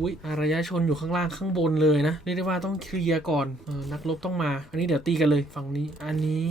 อุ้ยอารยชนอยู่ข้างล่างข้างบนเลยนะเรียกได้ว่าต้องเคลียร์ก่อนออนักรบต้องมา อันนี้เดี๋ยวตีกันเลยฝั่งนี้ อันนี้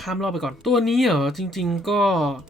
ข้ามรอบไปก่อน ตัวนี้เหรอจริง ๆ ก็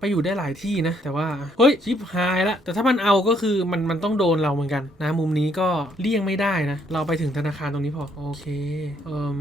ไปอยู่ได้หลายที่นะ แต่ว่าเฮ้ยชิปหายละแต่ถ้ามันเอาก็คือมันมันต้องโดนเราเหมือนกันนะมุมนี้ก็เลี่ยงไม่ได้นะ เราไปถึงธนาคารตรงนี้พอโอเคเอ่ม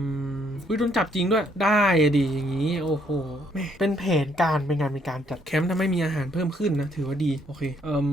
วิโดนจับจริงด้วยได้ดิอย่างนี้โอ้โหแม่เป็นแผนการเป็นงานเป็นการจัดแคมป์ทำให้มีอาหารเพิ่มขึ้นนะถือว่าดีโอเคเอ่ม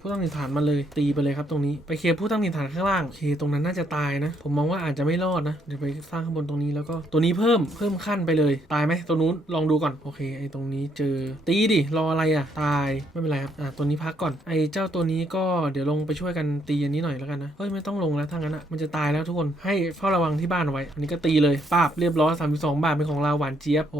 ผู้ตั้งถิ่นฐานมาเลยตีไปเลยครับตรงนี้ไปเคลียผู้ตั้งถิ่นฐานข้างล่างโอเคตรงนั้นน่าจะตายนะ ผมมองว่าอาจจะไม่รอดนะ เดี๋ยวไปสร้างข้างบนตรงนี้แล้วก็ตัวนี้เพิ่มเพิ่มขั้นไปเลยตายไหมตัวนู้นลองดูก่อนโอเคไอ้ตรงนี้เจอตีดิรออะไรอะตายไม่เป็นไรครับอะตัวนี้พักก่อนไอ้เจ้าตัวนี้ก็เดี๋ยวลงไปช่วยกันตีอันนี้หน่อยแล้วกันนะเฮ้ยไม่ต้องลงแล้วถ้างั้นอะมันจะตายแล้วทุกคนให้เฝ้าระวังที่บ้านเอาไว้อันนี้ก็ตีเลยปาบเรียบร้อย32 บาทเป็นของเราหวานเจี๊ยบโอ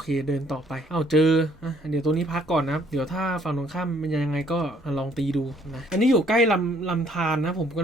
เคเดินต่อไปเอ้าเจออะเดี๋ยวตัวนี้พักก่อนนะเดี๋ยวถ้าฝั่งตรงข้ามมันยังไงก็ลองตีดูนะอันนี้อยู่ใกล้ลำลำธารนะผมก็